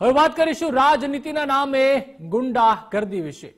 હવે વાત કરીશું રાજનીતિના નામે ગુંડા ગર્દી વિશે.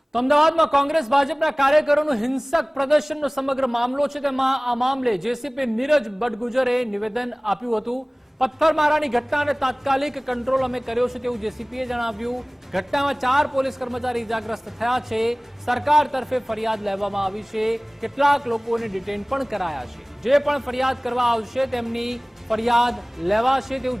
અમદાવાદમાં કોંગ્રેસ ભાજપના કાર્યકરોનું હિંસક પ્રદર્શનનો સમગ્ર મામલો છે. તેમાં આ મામલે જેસીપી નીરજ બટગુજરે નિવેદન આપ્યું હતું. પથ્થરમારાની ઘટનાને તાત્કાલિક કંટ્રોલ અમે કર્યો છે તેવું જેસીપીએ જણાવ્યું. ઘટનામાં ચાર પોલીસ કર્મચારી ઇજાગ્રસ્ત થયા છે. સરકાર તરફે ફરિયાદ લેવામાં આવી છે. કેટલાક લોકોને ડિટેન પણ કરાયા છે. જે પણ ફરિયાદ કરવા આવશે તેમની ફરિયાદ લેવાશે તેવું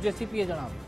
જેસીપીએ જણાવ્યું.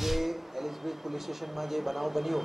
જે એલિઝબેથ પોલીસ સ્ટેશનમાં જે બનાવ બન્યો,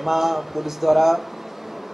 એમાં પોલીસ દ્વારા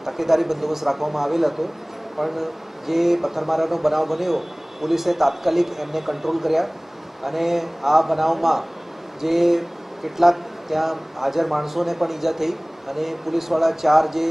તકેદારી બંદોબસ્ત રાખવામાં આવેલ હતો. પણ જે પથ્થરમારાનો બનાવ બન્યો, પોલીસે તાત્કાલિક એમને કંટ્રોલ કર્યા અને આ બનાવમાં જે કેટલાક ત્યાં હાજર માણસોને પણ ઈજા થઈ અને પોલીસવાળા ચાર જે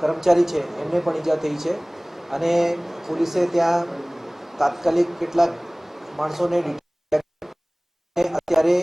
કર્મચારી છે, એમને પણ ઈજા થઈ છે અને પોલીસે ત્યાં તાત્કાલિક કેટલાક માણસોને અત્યારે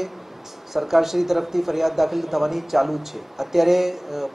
સરકારશ્રી તરફથી ફરિયાદ દાખલ થવાની ચાલુ જ છે. અત્યારે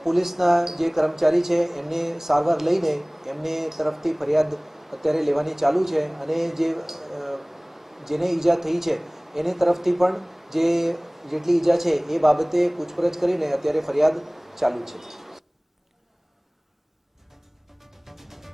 પોલીસના જે કર્મચારી છે, એમને સારવાર લઈને એમને તરફથી ફરિયાદ અત્યારે લેવાની ચાલુ છે અને જે જેને ઈજા થઈ છે, એને તરફથી પણ જે જેટલી ઈજા છે એ બાબતે પૂછપરછ કરીને અત્યારે ફરિયાદ ચાલુ છે.